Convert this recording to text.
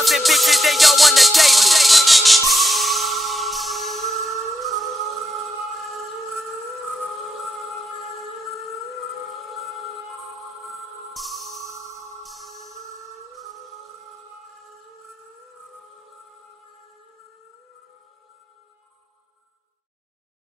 Doesn't